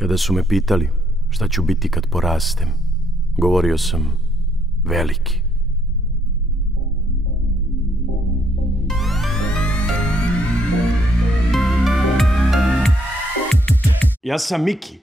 Kada su me pitali šta ću biti kad porastem, govorio sam veliki. Ja sam Miki.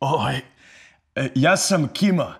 Oj, e, ja sam Kima.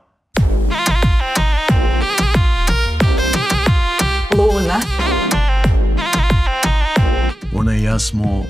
Luna. Ona i ja smo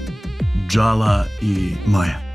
Džala i Maja.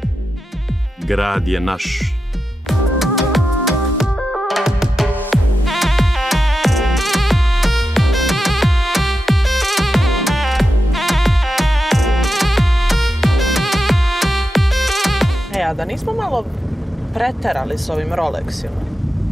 Grad je naš. E, a da nismo malo preterali s ovim Rolexima?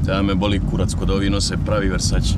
Da me boli kurac kod ovi nose pravi Versace.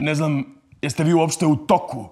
Ne znam, jeste vi uopšte u toku?